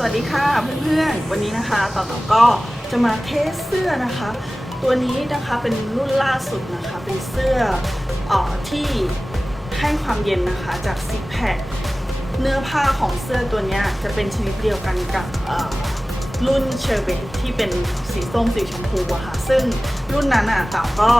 สวัสดีค่ะเพื่อนๆ วันนี้นะคะต่อต่อก็จะมาเทสเสื้อนะคะ ตัวนี้นะคะเป็นรุ่นล่าสุดนะคะ เป็นเสื้อออที่ให้ความเย็นนะคะจากซิปแพคเนื้อผ้าของเสื้อตัวนี้จะเป็นชนิดเดียวกันกับรุ่นเชอร์เบตที่เป็นสีส้มสีชมพูอะค่ะ ซึ่งรุ่นนั้นอะต่าก็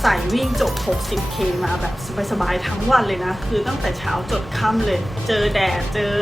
ใส่วิ่งจบ 60K มาแบบสบายๆทั้งวันเลยนะ คือตั้งแต่เช้าจดค่ำเลย เจอแดดเจอ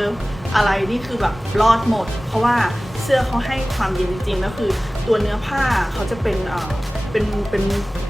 อะไรนี่คือแบบรอดหมด เพราะว่าเสื้อเขาให้ความเย็นจริงๆแล้วคือตัวเนื้อผ้าเขาจะเป็นเอ่อเป็นเป็น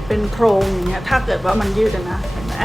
เป็นโครงอย่างเงี้ยถ้าเกิดว่ามันยืดอะนะเห็นไหม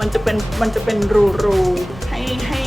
มันจะเป็นมันจะเป็นรูรูๆให้ให้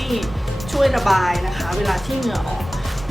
ช่วยระบายนะคะ เวลาที่เหงื่อออก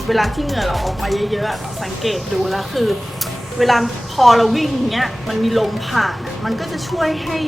เวลาที่เหงื่อเราออกมาเยอะๆสังเกตดูแล้วคือ เวลาพอเราวิ่งอย่างเงี้ยมันมีลมผ่านอะมันก็จะช่วยให้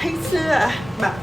ให้เสื้อแบบ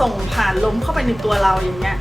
ส่งผ่านลมเข้าไปในตัวเราอย่างเงี้ย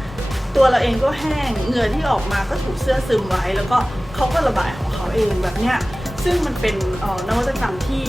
ตัวเราเองก็แห้งเหงื่อที่ออกมาก็ถูกเสื้อซึมไว้ แล้วก็เขาก็ระบายของเขาเองแบบเนี้ยซึ่งมันเป็นนวัตกรรมที่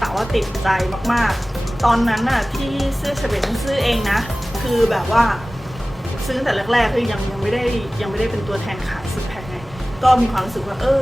แต่ว่าติดใจมากๆ ตอนนั้นน่ะที่เสื้อเฉเบตซื้อเองนะ คือแบบว่าซื้อแต่แรกๆคือยังยังไม่ได้ยังไม่ได้เป็นตัวแทนขายซิปแพคไงก็มีความรู้สึกว่าเออ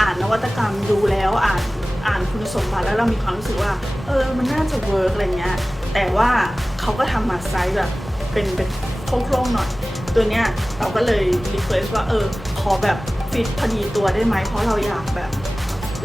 อ่านนวัตกรรมดูแล้วอ่านอ่านคุณสมบัติแล้วเรามีความรู้สึกว่า เออมันน่าจะเวิร์กอะไรเงี้ยแต่ว่าเขาก็ทำมาไซส์แบบเป็นเป็น ครงๆหน่อย ตัวเนี้ยเราก็เลยรีเควสว่าเออขอแบบฟิตพอดีตัวได้ไหมเพราะเราอยากแบบ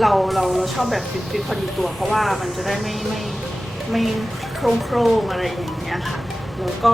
เราเราเราชอบแบบฟิตฟิตพอดีตัว เพราะว่ามันจะได้ไม่ไม่ไม่โครงโครงๆอะไรอย่างเงี้ยค่ะ แล้วก็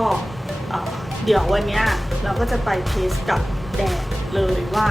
เเดี๋ยววันเนี้ยเราก็จะไปเทสกับแดดเลยว่า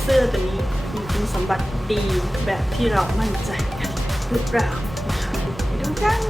เสื้อตัวนี้มีคุณสมบัติดีแบบที่เรามั่นใจกันหรือเปล่านะคะไปดูกัน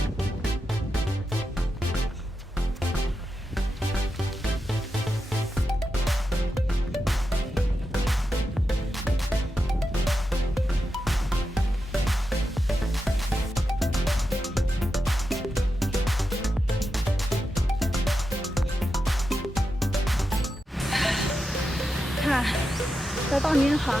แล้วตอนนี้นะคะ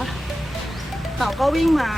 เต่าก็วิ่งมา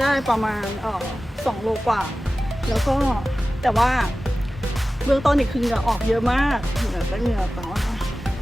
ได้ประมาณเออสองโลกว่า แล้วก็แต่ว่าเบื้องต้นนี่คือเหงื่อออกเยอะมากเหงื่อก็เหงื่อแต่ว่า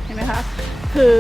เห็นไหมคะ คือ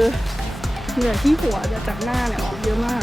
เหงื่อที่หัวจากหน้าเนี่ยออกเยอะมาก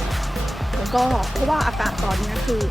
แล้วก็เพราะว่าอากาศตอนนี้คือ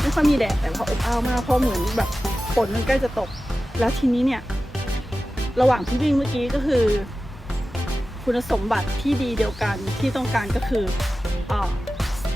ไม่ค่อยมีแดดแต่ว่าอบอ้าวมากเพราะเหมือนแบบฝนมันใกล้จะตก แล้วทีนี้เนี่ย ระหว่างที่วิ่งเมื่อกี้ก็คือ คุณสมบัติที่ดีเดียวกันที่ต้องการก็คืออ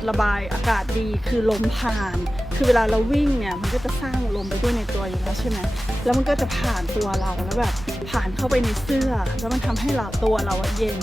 ระบายอากาศดีคือลมผ่าน คือเวลาเราวิ่งเนี่ยมันก็จะสร้างลมไปด้วยในตัวอยู่แล้วใช่ไหมแล้วมันก็จะผ่านตัวเราแล้วแบบผ่านเข้าไปในเสื้อ แล้วมันทำให้เราตัวเราเย็น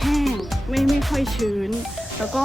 แห้งไม่ไม่ค่อยชื้น แล้วก็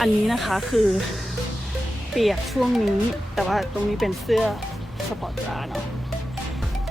อันนี้นะคะคือเปียกช่วงนี้ แต่ว่าตรงนี้เป็นเสื้อสปอร์ตบราเนาะ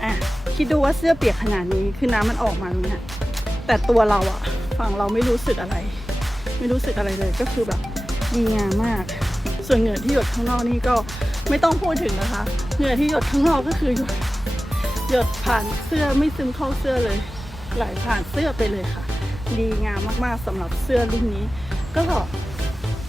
อะคิดดูว่าเสื้อเปียกขนาดนี้คือน้ำมันออกมาตรงเนี้ย แต่ตัวเราอะฝั่งเราไม่รู้สึกอะไร ไม่รู้สึกอะไรเลยก็คือแบบดีงามมาก ส่วนเหงื่อที่หยดข้างนอกนี่ก็ไม่ต้องพูดถึงนะคะ เหงื่อที่หยดข้างนอกก็คือหยดหยดผ่านเสื้อไม่ซึมเข้าเสื้อเลย ไหลผ่านเสื้อไปเลยค่ะ ดีงามมากๆสำหรับเสื้อรุ่นนี้ ก็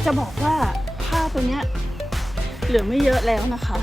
จะบอกว่าผ้าตัวเนี้ยเหลือไม่เยอะแล้วนะคะ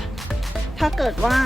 ถ้าเกิดว่า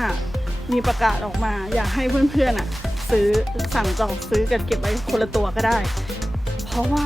มีประกาศออกมาอยากให้เพื่อนๆอะ ซื้อสั่งจองซื้อกันเก็บไว้คนละตัวก็ได้ เพราะว่า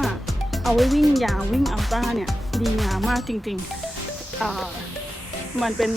เอาไว้วิ่งยาววิ่งอัลตร้าเนี่ยดีงามมากจริงๆมันเป็น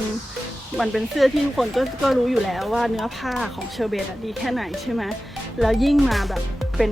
มันเป็นเสื้อที่ทุกคนก็ก็รู้อยู่แล้วว่าเนื้อผ้าของเชอร์เบตอะดีแค่ไหนใช่ไหมแล้วยิ่งมาแบบเป็น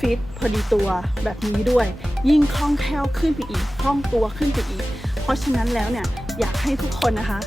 ฟิตพอดีตัวแบบนี้ด้วย ยิ่งคล่องแคล่วขึ้นไปอีกคล่องตัวขึ้นไปอีก เพราะฉะนั้นแล้วเนี่ยอยากให้ทุกคนนะคะ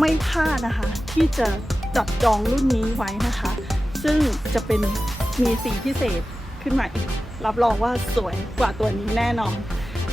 ไม่พลาดนะคะที่จะจับจองรุ่นนี้ไว้นะคะ ซึ่งจะเป็นมีสีพิเศษขึ้นมาอีก รับรองว่าสวยกว่าตัวนี้แน่นอน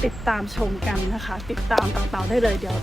ติดตามชมกันนะคะ ติดตามต่างๆได้เลยเดี๋ยว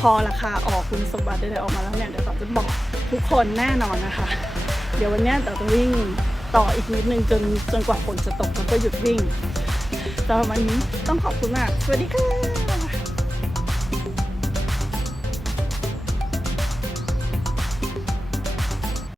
พอราคาออกคุณสมบัติได้ออกมาแล้วเนี่ยเดี๋ยวต่อจะบอกทุกคนแน่นอนนะคะ เดี๋ยววันนี้ยต่อจะวิ่งต่ออีกนิดนึงจนจนกว่าฝนจะตกแล้วก็หยุดวิ่งสำหรับวันนี้ต้องขอบคุณมาก สวัสดีค่ะ